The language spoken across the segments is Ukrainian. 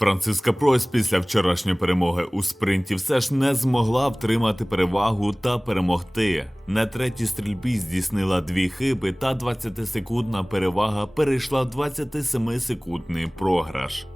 Франциска Пройс після вчорашньої перемоги у спринті все ж не змогла втримати перевагу та перемогти. На третій стрільбі здійснила дві хиби, та 20-секундна перевага перейшла в 27-секундний програш.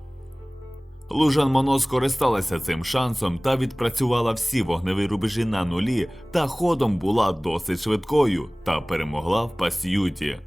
Лужан Моно скористалася цим шансом та відпрацювала всі вогневі рубежі на нулі, та ходом була досить швидкою та перемогла в пасюті.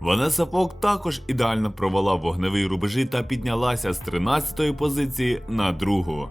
Ванеса Фок також ідеально провела вогневі рубежі та піднялася з 13-ї позиції на другу.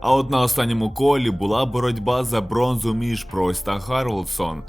А от на останньому колі була боротьба за бронзу між Пройс та Харлсон.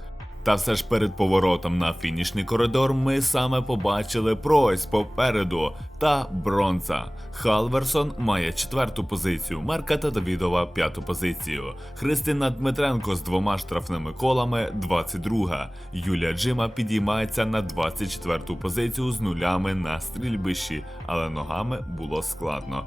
Та все ж перед поворотом на фінішний коридор ми саме побачили Пройс попереду та бронза. Халверсон має четверту позицію, Маркета Давідова п'яту позицію. Христина Дмитренко з двома штрафними колами 22. Юлія Джима підіймається на 24 позицію з нулями на стрільбищі, але ногами було складно.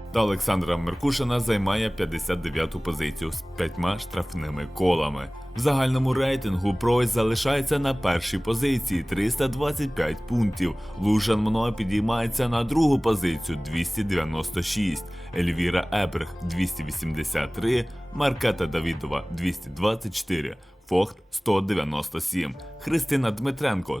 Та Олександра Меркушина займає 59-ту позицію з п'ятьма штрафними колами. В загальному рейтингу Пройс залишається на першій позиції 325 пунктів. Лужан Мно підіймається на другу позицію 296, Ельвіра Еберг 283, Маркета Давідова 224, Фохт 197, Христина Дмитренко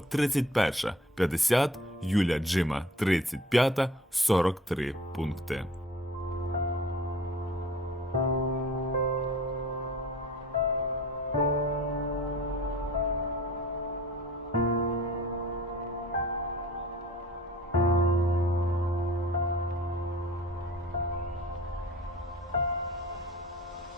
31, 50, Юля Джима 35, 43 пункти.